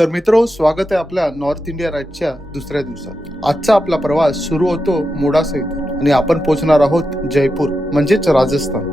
तर मित्र स्वागत आहे आपल्या नॉर्थ इंडिया राईडच्या दुसऱ्या दिवसात. आजचा आपला प्रवास सुरू होतो मोडासा इथून आणि आपण पोहोचणार आहोत जयपूर म्हणजेच राजस्थान.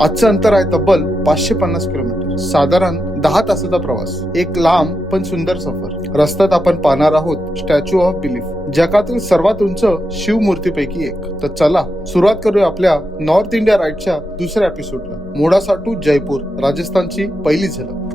आजचं अंतर आहे तब्बल पाचशे पन्नास किलोमीटर. साधारण दहा तासाचा प्रवास. एक लांब पण सुंदर सफर. रस्त्यात आपण पाहणार आहोत स्टॅच्यू ऑफ बिलीफ जगातील सर्वात उंच शिवमूर्तीपैकी एक. तर चला सुरुवात करूया आपल्या नॉर्थ इंडिया राईडच्या दुसऱ्या एपिसोडला मोडासा टू जयपूर राजस्थानची पहिली झलक.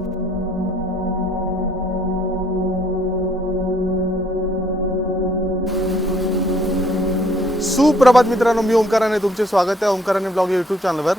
सुप्रभात मित्रांनो मी ओंकाराने तुमचे स्वागत आहे ओंकाराने ब्लॉग यूट्यूब चॅनलवर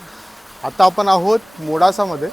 आता आपण आहोत मोडासामध्ये.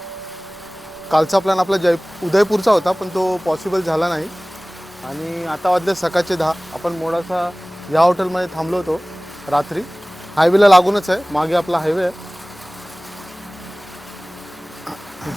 कालचा प्लॅन आपला जय उदयपूरचा होता पण तो पॉसिबल झाला नाही. आणि आता वाजले सकाळचे दहा. आपण मोडासा या हॉटेलमध्ये थांबलो होतो रात्री. हायवेला लागूनच आहे. मागे आपला हायवे आहे.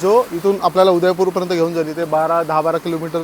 जो इथून आपल्याला उदयपूरपर्यंत घेऊन जाईल. ते बारा दहा बारा किलोमीटर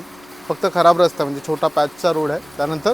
फक्त खराब रस्ता म्हणजे छोटा पॅचचा रोड आहे. त्यानंतर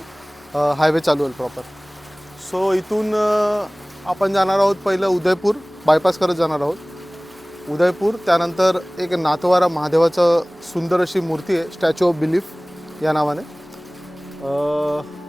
हायवे चालू होईल प्रॉपर सो इथून आपण जाणार आहोत पहिलं उदयपूर बायपास करत जाणार आहोत. उदयपूर त्यानंतर एक नाथवारा महादेवाचं सुंदर अशी मूर्ती आहे स्टॅच्यू ऑफ बिलीफ या नावाने.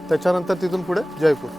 त्याच्यानंतर तिथून पुढे जयपूर.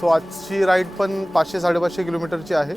सो आजची राईड पण पाचशे साडेपाचशे किलोमीटरची आहे.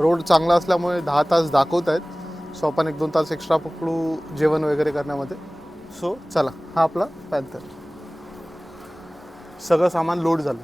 रोड चांगला असल्यामुळे दहा तास दाखवत आहेत. सो आपण एक दोन तास एक्स्ट्रा पकडू जेवण वगैरे करण्यामध्ये. सो चला हा आपला पॅन्थर. सगळं सामान लोड झालं.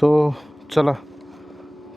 सो चला.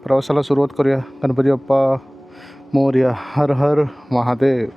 प्रवासाला सुरुवात करूया. गणपती बाप्पा मोर्या हर हर महादेव.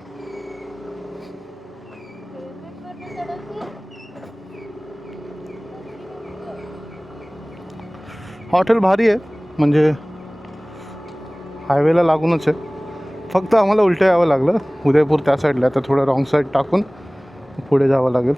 हॉटेल भारी आहे. म्हणजे हायवेला लागूनच आहे. फक्त आम्हाला उलटं यावं लागलं. उदयपूर त्या साईडला आता थोडं रॉंग साईड टाकून पुढे जावं लागेल.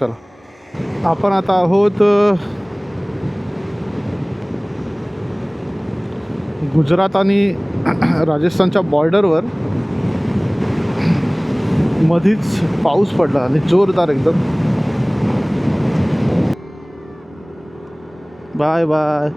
चला. आपण आता आहोत गुजरात आणि राजस्थानच्या बॉर्डरवर. मधीच पाऊस पडला आणि जोरदार एकदम. Bye bye.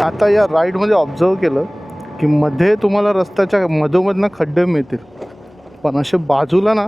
आता या राईडमध्ये ऑब्झर्व केलं की मध्ये तुम्हाला रस्त्याच्या मधोमधनं खड्डे मिळतील. पण असे बाजूला ना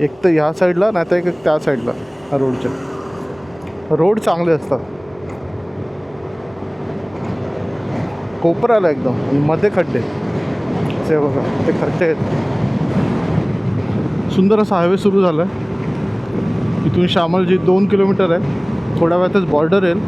एक तर ह्या साईडला नाही तर एक त्या साईडला रोडच्या. रोड चांगले असतात. कोपराला एकदम मध्ये खड्डे. ते बघा ते खड्डे आहेत. सुंदर असा हायवे सुरू झाला आहे इथून श्यामलजी दोन किलोमीटर आहे. थोड्या वेळातच बॉर्डर येईल.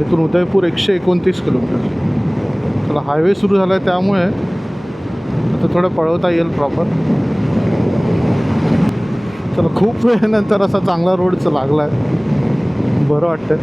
इथून उदयपूर एकशे एकोणतीस किलोमीटर त्याला हायवे सुरू झाला आहे त्यामुळे आता थोडं पळवता येईल प्रॉपर चला खूप वेळेनंतर असा चांगला रोडचा लागला आहे बरं वाटतं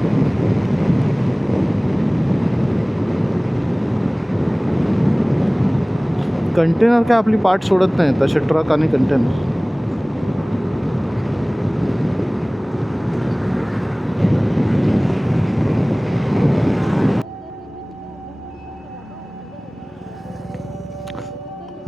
कंटेनर काय आपली पार्ट सोडत नाही तसे ट्रक आणि कंटेनर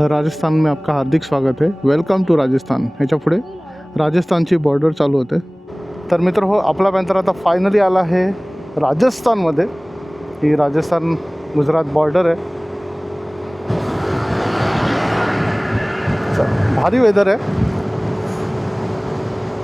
राजस्थान में आपका हार्दिक स्वागत है. Welcome to Rajasthan. ह्याच्या पुढे? राजस्थानची बॉर्डर चालू होते. तर मित्र हो आपला पॅन्थर आता फायनली आला आहे राजस्थानमध्ये. ही राजस्थान गुजरात बॉर्डर आहे. भारी वेदर आहे.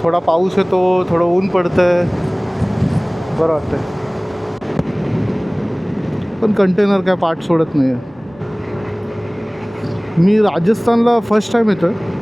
थोडा पाऊस येतो थोडं ऊन पडतंय. बरं वाटतंय. पण कंटेनर काय पाठ सोडत नाही आहे मी राजस्थानला फर्स्ट टाईम येतो आहे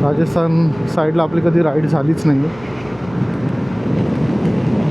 राजस्थान साईडला आपली कधी राईड झालीच नाही आहे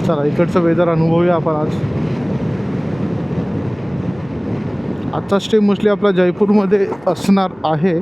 चला इकडचं वेदर अनुभवूया आपण आज. आजचा स्टे मोस्टली आपला जयपूरमध्ये असणार आहे.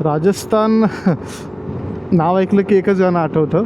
राजस्थान नाव ऐकलं की एकच गाणं आठवतं.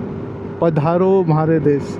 पधारो म्हारे देश.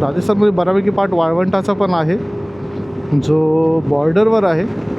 राजस्थानमध्ये बऱ्यापैकी पार्ट वाळवंटाचा पण आहे. जो बॉर्डरवर आहे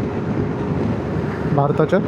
भारताच्या.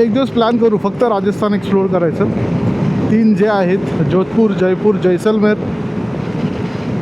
एक दिवस प्लॅन करू फक्त राजस्थान एक्सप्लोअर करायचं. तीन जे आहेत जोधपूर जयपूर जैसलमेर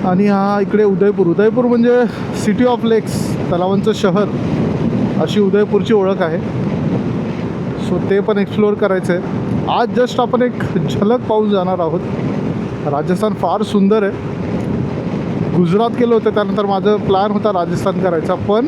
आणि हा इकडे उदयपूर. उदयपूर म्हणजे सिटी ऑफ लेक्स तलावांचं शहर अशी उदयपूरची ओळख आहे. सो ते पण एक्सप्लोअर करायचं आहे आज जस्ट आपण एक झलक पाहून जाणार आहोत. राजस्थान फार सुंदर आहे. गुजरात केलं होतं त्यानंतर माझं प्लॅन होता राजस्थान करायचा. पण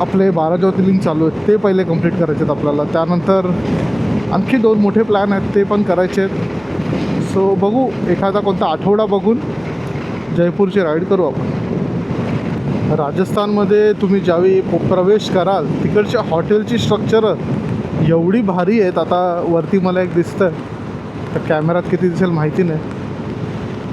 आपले बारा ज्योतिर्लिंग चालू आहेत ते पहिले कंप्लीट करायचे आहेत आपल्याला. त्यानंतर आणखी दोन मोठे प्लॅन आहेत ते पण करायचे आहेत सो बघू एखादा कोणता आठवडा बघून जयपूरची राईड करू आपण. राजस्थानमध्ये तुम्ही ज्यावेळी प्रवेश कराल तिकडच्या हॉटेलची स्ट्रक्चर एवढी भारी आहेत आता वरती मला एक दिसतं तर कॅमेरात किती दिसेल माहिती नाही.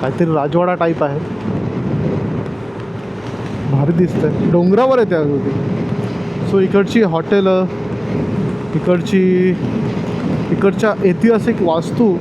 काहीतरी राजवाडा टाईप आहे. भारी दिसतंय. डोंगरावर आहे त्या अगदी. सो इकडची हॉटेलं इकडची इकडच्या ऐतिहासिक वास्तू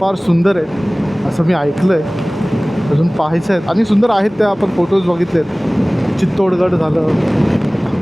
फार सुंदर आहेत असं मी ऐकलं आहे अजून पाहायचं आहेत. आणि सुंदर आहेत त्या आपण फोटोज बघितलेत. चित्तोडगड झालं.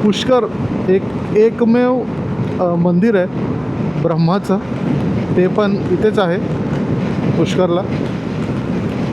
पुष्कर एक एकमेव मंदिर आहे ब्रह्माचं. ते पण इथेच आहे पुष्करला.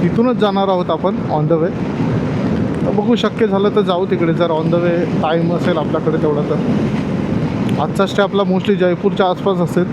तिथूनच जाणार आहोत आपण ऑन द वे तर बघू शक्य झालं तर जाऊ तिकडे. जर ऑन द वे टाईम असेल आपल्याकडे तेवढा तर. आजचा स्टे आपला मोस्टली जयपूरच्या आसपास असेल.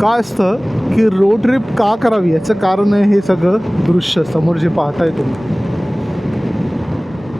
काय असतं की रोड ट्रिप का करावी याचं कारण आहे हे सगळं दृश्य समोर जे पाहताय तुम्ही.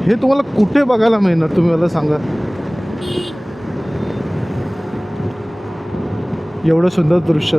हे तुम्हाला कुठे बघायला मिळणार तुम्ही मला सांगा. एवढं सुंदर दृश्य.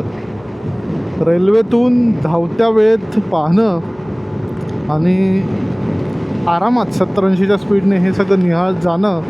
रेल्वेतून धावत्या वेळेत पाहणं आणि आरामात सत्तरऐंशीच्या स्पीडने हे सगळं निहाळत जाणं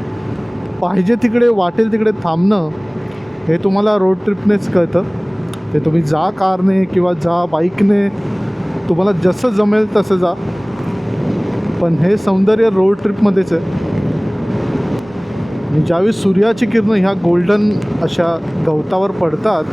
पाहिजे तिकडे वाटेल तिकडे थांबणं हे तुम्हाला रोड ट्रिपनेच कळतं. ते तुम्ही जा कारने किंवा जा बाईकने तुम्हाला जसं जमेल तसं जा. पण हे सौंदर्य रोड ट्रिपमध्येच आहे. ज्यावेळी सूर्याची किरणं ह्या गोल्डन अशा गवतावर पडतात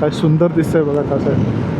काय सुंदर दिसतंय बघा कसं आहे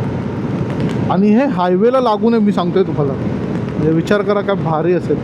आणि हे हायवेला लागून आहे मी सांगतोय तुम्हाला. म्हणजे विचार करा काय भारी असेल.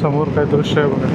समोर काय दृश्य आहे बघा.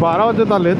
बारा वाजत आलेत.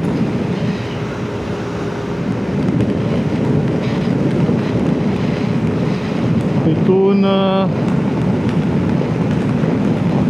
इथून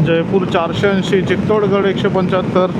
जयपूर चारशे ऐंशी चित्तोडगड एकशे पंच्याहत्तर.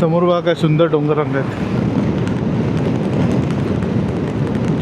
समोर बघा काय सुंदर डोंगररंग आहेत.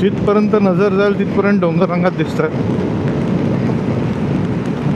जिथपर्यंत नजर जाईल तिथपर्यंत डोंगररंगात दिसत आहेत.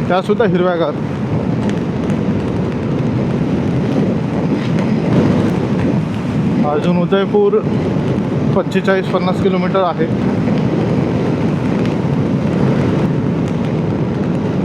त्यासुद्धा हिरव्यागार. अजून उदयपूर पंचेचाळीस पन्नास किलोमीटर आहे.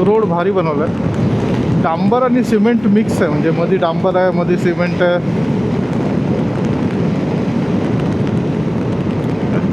रोड भारी बनवला आहे डांबर आणि सिमेंट मिक्स आहे म्हणजे मध्ये डांबर आहे मध्ये सिमेंट आहे.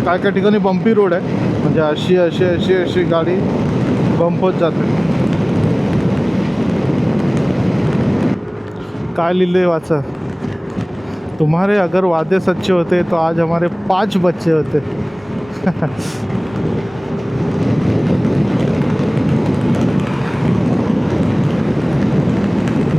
काय काय ठिकाणी बंपी रोड आहे म्हणजे अशी अशी अशी अशी गाडी बंप होत जाते. काय लिहिले वाचा? तुम्हारे अगर वादे सच्चे होते तो आज हमारे पाच बच्चे होते.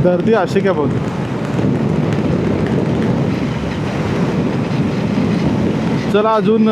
गर्दी अशी काय बोलते चला अजून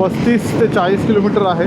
पस्तीस ते चाळीस किलोमीटर आहे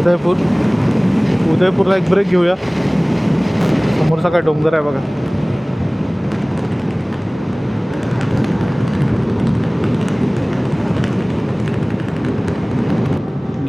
उदयपूर. उदयपूरला एक ब्रेक घेऊया. समोरचा काय डोंगर आहे बघा.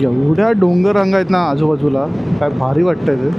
एवढ्या डोंगर रंग आहेत ना आजूबाजूला काय भारी वाटतंय ते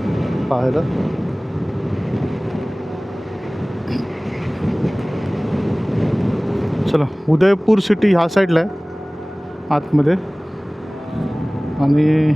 पाहायला. चला उदयपूर सिटी ह्या साईडला आहे आतमध्ये. आणि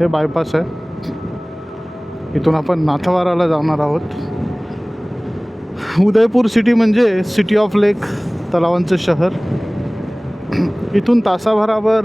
हे बायपास आहे. इथून आपण नाथवाराला जाणार आहोत. उदयपूर सिटी म्हणजे सिटी ऑफ लेक तलावांचं शहर. इथून तासाभरावर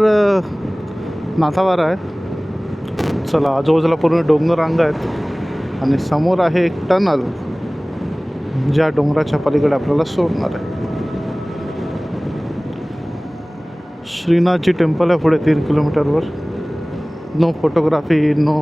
नाथावारा आहे. चला आजूबाजूला पूर्ण डोंगर रांग आहेत. आणि समोर आहे एक टनल ज्या डोंगराच्या पलीकडे आपल्याला सोडणार आहे. श्रीनाथची टेम्पल आहे पुढे तीन किलोमीटरवर. नो फोटोग्राफी नो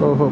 हो हो.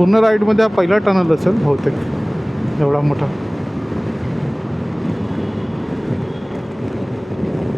पूर्ण राईडमध्ये हा पहिला टनल असेल बहुतेक. एवढा मोठा.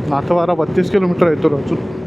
नाथवारा बत्तीस किलोमीटर येतो अजून.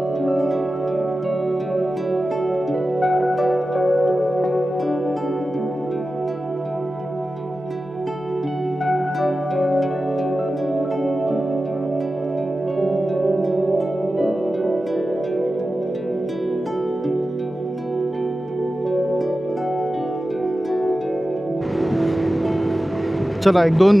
चला एक दोन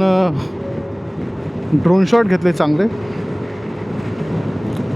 ड्रोन शॉट घेतले चांगले.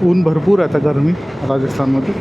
ऊन भरपूर आहे आता गरमी राजस्थानमध्ये.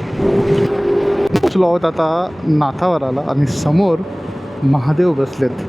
पोचलो आहोत आता नाथावराला आणि समोर महादेव बसलेत.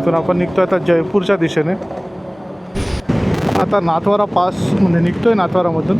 इथून आपण निघतो आता जयपूरच्या दिशेने. आता नाथवारा पास म्हणजे निघतो आहे नाथवारामधून.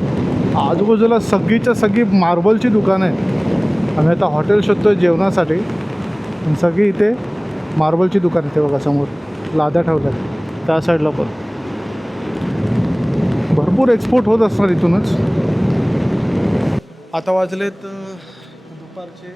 आजूबाजूला सगळीच्या सगळी मार्बलची दुकानं आहेत. आम्ही आता हॉटेल शोधतो जेवणासाठी. आणि सगळी इथे मार्बलची दुकान इथे बघा समोर. लाद्या ठेवल्या. आहेत. त्या साईडला पण. भरपूर एक्सपोर्ट होत असणार इथूनच. आता वाजलेत दुपारचे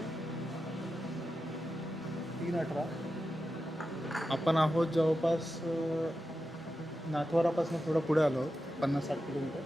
तीन अठरा. आपण आहोत जवळपास नाथवारापासून थोडं पुढे आलो आहोत. पन्नास साठ किलोमीटर.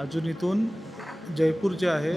अजून इथून जयपूर जे आहे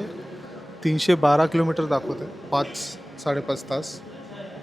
तीनशे बारा किलोमीटर दाखवत आहे पाच साडेपाच तास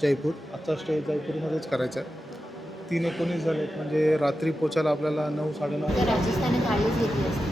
जयपूर. आजचा स्टे जयपूरमध्येच करायचा आहे तीन एकोणीस झाले म्हणजे रात्री पोचायला आपल्याला नऊ साडेनऊ. राजस्थानी थाळीच घेतली असते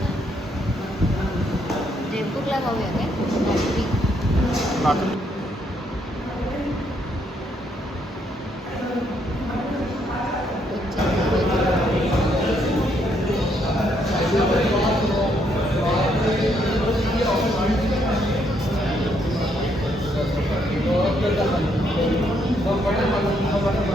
जयपूरला जाऊया काय?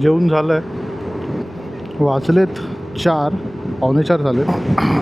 जेवण झालं आहे वाचलेत चार पावणे चार झाले.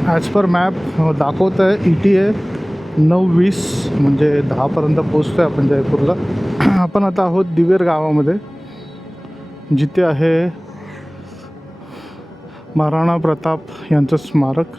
ॲज पर मॅप दाखवत आहे ई टी ए नऊ वीस म्हणजे दहापर्यंत पोचतो आहे आपण जयपूरला. आपण आता आहोत दिवेर गावामध्ये जिथे आहे महाराणा प्रताप यांचं स्मारक.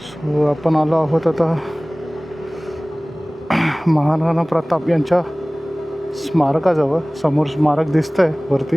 सो आपण आलो आहोत आता महाराणा प्रताप यांच्या स्मारकाजवळ समोर स्मारक दिसतंय वरती.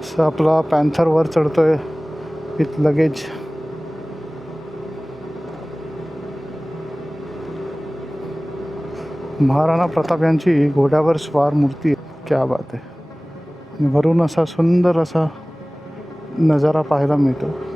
असं आपला पॅन्थर वर चढतोय. With luggage. महाराणा प्रताप यांची घोड्यावर स्वार मूर्ती क्या बात आहे. आणि वरून असा सुंदर असा नजारा पाहायला मिळतो.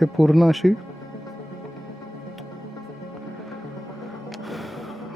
ते पूर्ण अशी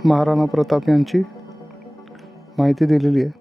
महाराणा प्रताप यांची माहिती दिलेली आहे.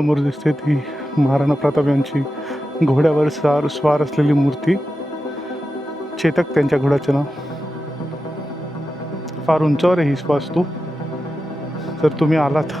समोर दिसते ती महाराणा प्रताप यांची घोड्यावर सार स्वार असलेली मूर्ती. चेतक त्यांच्या घोड्याचं नाव. फार उंचावर आहे ही वास्तू जर तुम्ही आलात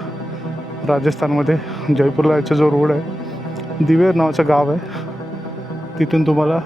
राजस्थानमध्ये जयपूरला याचा जो रोड आहे दिवेर नावाचं गाव आहे तिथून तुम्हाला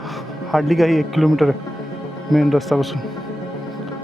हार्डली काही एक किलोमीटर आहे मेन रस्त्यापासून.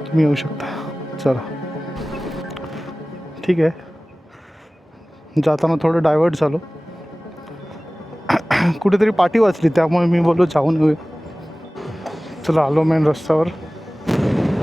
तुम्ही येऊ शकता. चला. ठीक आहे. जाताना थोडं डायवर्ट झालो. कुठेतरी पाठी वाचली त्यामुळे मी बोललो जाऊन येऊया. चला आलो मेन रस्त्यावर.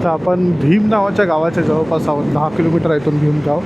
तर आपण भीम नावाच्या गावाच्या जवळपास आहोत दहा किलोमीटर आहे इथून भीम गाव.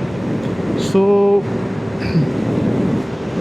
सो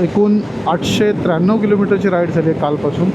एकूण आठशे त्र्याण्णव किलोमीटरची राईड झाली आहे कालपासून.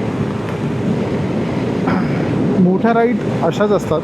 मोठ्या राईड अशाच असतात.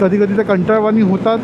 कधी कधी त्या कंटाळवाणी होतात.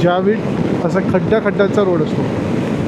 ज्यावेळी असा खड्ड्या खड्ड्याचा रोड असतो.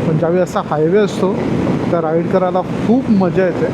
पण ज्यावेळी असा हायवे असतो त्या राईड करायला खूप मजा येते.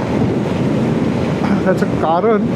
त्याचं कारण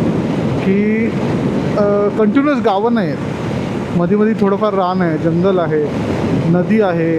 की कंटिन्युअस गावं नाही आहेत मध्ये मध्ये थोडंफार रान आहे जंगल आहे नदी आहे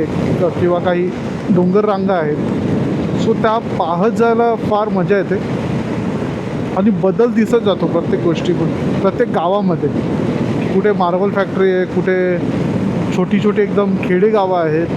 किंवा काही डोंगर रांगा आहेत. सो त्या पाहत जायला फार मजा येते. आणि बदल दिसत जातो प्रत्येक गोष्टीतून प्रत्येक गावामध्ये. कुठे मार्बल फॅक्टरी आहे कुठे छोटी छोटी एकदम खेडेगावं आहेत.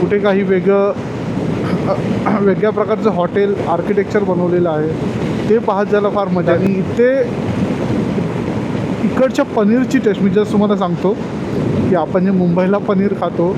कुठे काही वेगळं वेगळ्या प्रकारचं हॉटेल आर्किटेक्चर बनवलेलं आहे. ते पाहत जायला फार मजा आणि इथे इकडच्या पनीरची टेस्ट मी जस्ट तुम्हाला सांगतो की आपण जे मुंबईला पनीर खातो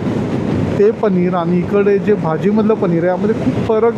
ते पनीर आणि इकडे जे भाजीमधलं पनीर आहे यामध्ये खूप फरक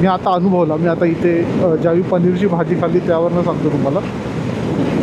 मी आता अनुभवला. मी आता इथे ज्यावेळी पनीरची भाजी खाल्ली त्यावरनं सांगतो तुम्हाला.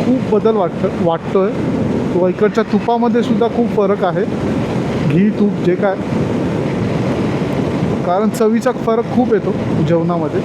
खूप बदल वाटतं वाटतो आहे किंवा इकडच्या तुपामध्ये सुद्धा खूप फरक आहे. घी तूप जे काय. कारण चवीचा फरक खूप येतो जेवणामध्ये.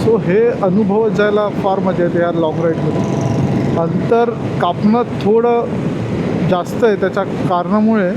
सो हे अनुभवत जायला फार मजा येते या लॉंग राईडमध्ये अंतर कापणं थोडं जास्त आहे. त्याच्या कारणामुळे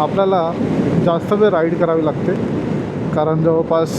आपल्याला जास्त वेळ राईड करावी लागते. कारण जवळपास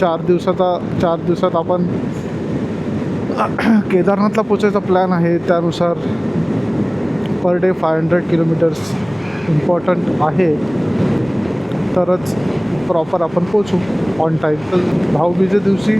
चार दिवसाचा चार दिवसात आपण केदारनाथला पोचायचा प्लॅन आहे. त्यानुसार per day five hundred kilometres important आहे. तरच प्रॉपर आपण पोचू ऑन टाईम तर भाऊबीजे दिवशी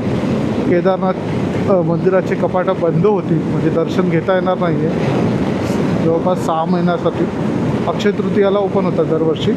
केदारनाथ मंदिराचे कपाटं बंद होती. म्हणजे दर्शन घेता येणार नाही आहे जवळपास सहा महिन्यासाठी. अक्षय तृतीयाला ओपन होतात दरवर्षी.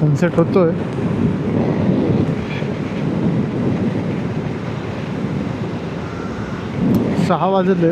सनसेट होतोय. सहा वाजले.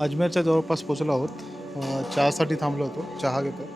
अजमेरच्या जवळपास पोचलो आहोत. चहासाठी थांबलो होतो. चहा घेतो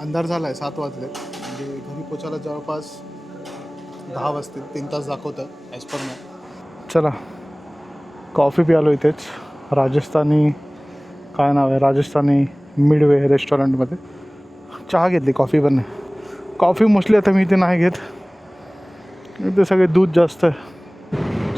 अंधार झाला आहे सात वाजले. म्हणजे घरी पोचायला जवळपास दहा वाजतील. तीन तास दाखवतं ॲज पर मॅ चला. कॉफी प्यालो इथेच. राजस्थानी काय नाव आहे? राजस्थानी मिडवे रेस्टॉरंटमध्ये. चहा घेतली कॉफी पण नाही. कॉफी मोस्टली आता मी इथे नाही घेत. इथे सगळे दूध जास्त आहे.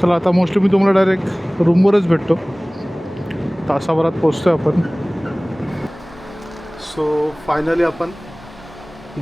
चला आता मोस्टली मी तुम्हाला डायरेक्ट रूमवरच भेटतो. तासाभरात पोचतो आपण. सो फायनली आपण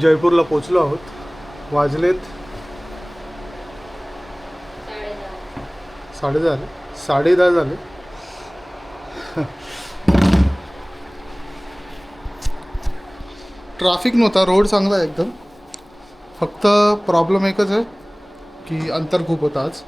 जयपूरला पोचलो आहोत. वाजलेत साडे दहा. झाले. साडे दहा झाले. ट्राफिक नव्हता रोड चांगला आहे एकदम. फक्त प्रॉब्लेम एकच आहे की अंतर खूप होतं आज.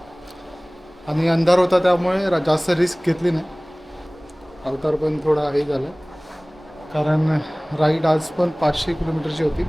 आणि अंधार होता त्यामुळे जास्त रिस्क घेतली नाही. अवतार पण थोडा हे झाला. कारण राईड आज पण पाचशे किलोमीटरची होती.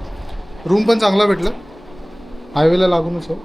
रूम पण चांगला भेटला. हायवेला लागूनच हो.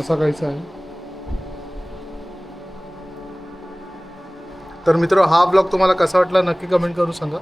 असा काहीच आहे. तर मित्र हा ब्लॉग तुम्हाला कसा वाटला नक्की कमेंट करून सांगा.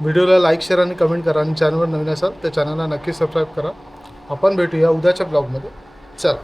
व्हिडिओला लाईक शेअर आणि कमेंट करा. आणि चॅनलवर नवीन असाल तर चॅनलला नक्की सबस्क्राईब करा. आपण भेटूया उद्याच्या ब्लॉगमध्ये. चला.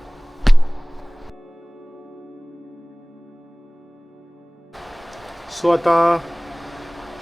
सो आता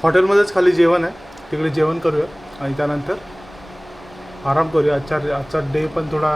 हॉटेलमध्येच खाली जेवण आहे. तिकडे जेवण करूया आणि त्यानंतर आराम करूया. आजच्या आजचा डे पण थोडा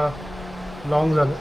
लॉंग झाला.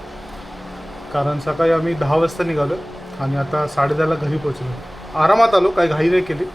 कारण सकाळी आम्ही दहा वाजता निघालो आणि आता साडेदहाला घरी पोचलो आरामात आलो काही घाई नाही केली.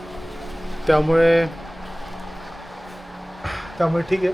त्यामुळे त्यामुळे ठीक आहे.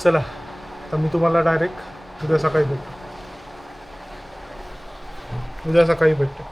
चला. तर मी तुम्हाला डायरेक्ट उद्या सकाळी भेटतो. उद्या सकाळी भेटतो.